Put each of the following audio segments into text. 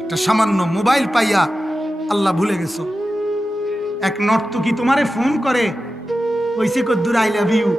একটা সামান্য মোবাইল পাইয়া আল্লাহ ভুলে গেছো। এক নর্তকি তোমারে ফোন করে? ওইসে কদ্দুর আই লাভ ইউ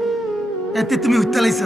এতে তুমি উত্তালাইছ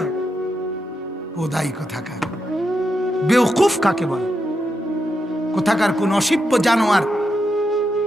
ও দায়ী কোথাকার। বেওকুফ কাকে বলে? কোথাকার কোন অসিপ্য জানোয়ার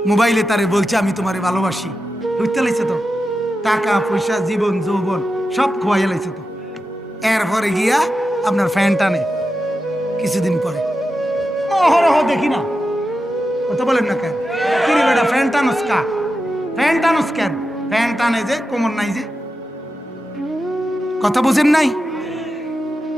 মোবাইলে তারে বলছে, আমি তোমারে ভালোবাসি। উত্তালাইছে তো? টাকা, পয়সা, জীবন, যৌবন সব খোয়াইয়া লাইছে তো? এরপরে গিয়া আপনার ফ্যান টানে। কিছুদিন পরে। দেখি না। কথা বলেন না কেন? বেটা কা কেন যে, কোমর নাই যে। কথা বোঝেন নাই?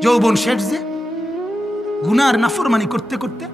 যৌবন শেষ যে। গুনার নাফরমানি করতে করতে,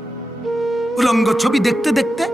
উলঙ্গ ছবি দেখতে দেখতে,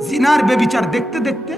জিনার বেবিচার দেখতে দেখতে,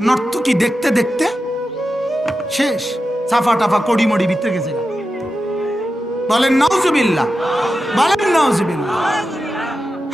নর্তকি দেখতে দেখতে, শেষ সাফা টাফা কড়ি মড়ি ভিতরে গেছে বলেন নওজুবিল্লা বলেন নওজুবিল্লা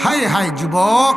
হায় হায় যুবক।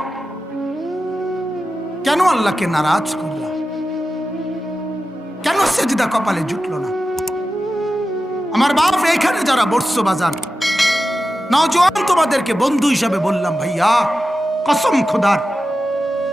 কেন আল্লাহকে নারাজ করলা? কেন সেজদা কপালে জুটলো না? আমার বাপ এখানে যারা বর্ষ বাজান নজওয়ান তোমাদেরকে বন্ধু হিসাবে বললাম, ভাইয়া, কসম খোদার।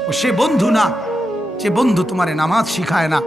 ও সে বন্ধু না, যে বন্ধু তোমারে নামাজ শিখায় না,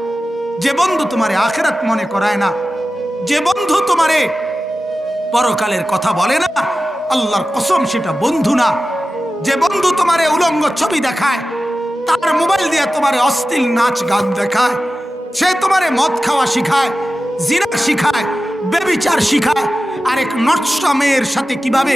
যে বন্ধু তোমারে আখেরাত মনে করায় না, যে বন্ধু তোমারে পরকালের কথা বলে না আল্লাহর কসম, সেটা বন্ধু না। যে বন্ধু তোমারে উলঙ্গ ছবি দেখায়, তার মোবাইল দিয়ে তোমারে অস্থিল নাচ গান দেখায়, সে তোমারে মদ খাওয়া শিখায়, জিনা শিখায়, বেবিচার শিখায়, আরেক নষ্ট মেয়ের সাথে কীভাবে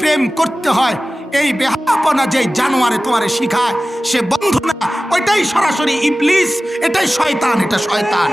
প্রেম করতে হয়, এই বেহাপনা যে জানোয়ারে তোমারে শিখায়, সে বন্ধু না। ওইটাই সরাসরি ইবলিস, এটাই শয়তান, এটা শয়তান।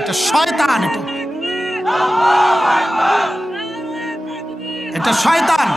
এটা শয়তান, এটা এটা শয়তান।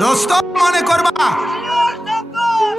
দোস্ত, মনে করবা?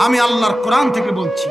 আমি আল্লাহর কোরআন থেকে বলছি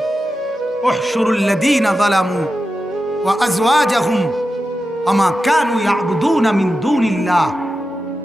আমা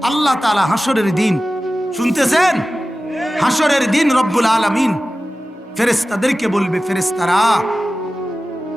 আল্লাহ হাসরের দিন, শুনতেছেন? হাসরের দিন রব্বুল আলামিন ফেরেশতাদেরকে বলবে, ফেরেশতারা,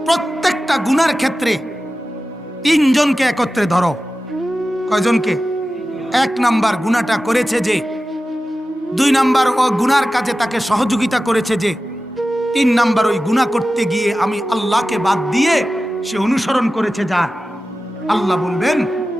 প্রত্যেকটা গুনার ক্ষেত্রে তিনজনকে একত্রে ধরো। কয়জনকে? এক নাম্বার গুনাটা করেছে যে, দুই নাম্বার ও গুনার কাজে তাকে সহযোগিতা করেছে যে, তিন নাম্বার ওই গুনাহ করতে গিয়ে আমি আল্লাহকে বাদ দিয়ে সে অনুসরণ করেছে যার আল্লাহ বলবেন,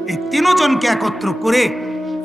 এই তিনজনকে একত্র করে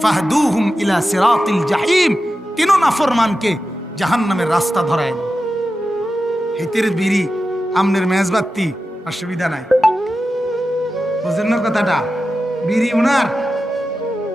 ফাহদুহুম ইলা সিরাতিল জাহিম তিনো নাফরমানকে জাহান্নামের রাস্তা ধরায়। হেতের বিড়ি, আমনের মেজবাত্তি অসুবিধা নাই। বুঝেন না কথাটা? বিড়ি উনার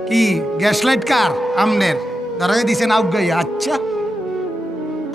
কি গ্যাস লাইট কার? আমনের। দাঁড়াই দিছেন আউগাই আচ্ছা।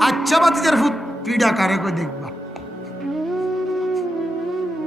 আচ্ছা বাতিজার ভূত। পিডা কারে কই দেখবা?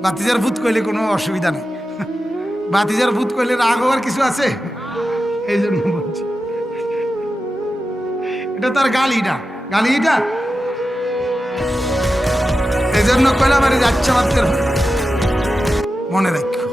বাতিজার ভূত কইলে কোনো অসুবিধা নেই। বাতিজার ভূত কইলে রাগ হওয়ার কিছু আছে? এই জন্য বলছি। এটা তার গালি না গালি এটা এই জন্য কইলাম আরে যাচ্ছে মনে রাখো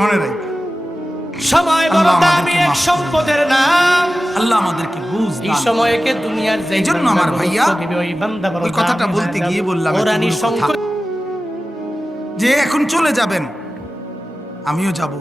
মনে রাখো সময় বড় আল্লাহ দামি এক সম্পদের নাম। আল্লাহ আমাদেরকে বুঝ এই সময়কে দুনিয়ার যে জন্য আমার ভাইয়া ওই কথাটা বলতে গিয়ে বললাম যে এখন চলে যাবেন আমিও যাব।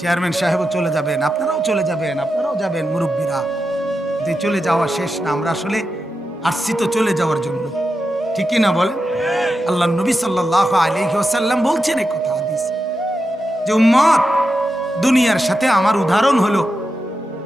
চেয়ারম্যান সাহেবও চলে যাবেন আপনারাও চলে যাবেন আপনারাও যাবেন মুরব্বীরা। যে চলে যাওয়া শেষ না আমরা আসলে আসছি তো চলে যাওয়ার জন্য। ঠিকই না বলে? আল্লাহ নবী সাল্লাহ আলহিহাসাল্লাম বলছেন এক কথা হাদিস। যে উম্মত, দুনিয়ার সাথে আমার উদাহরণ হলো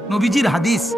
নবীজির হাদিস।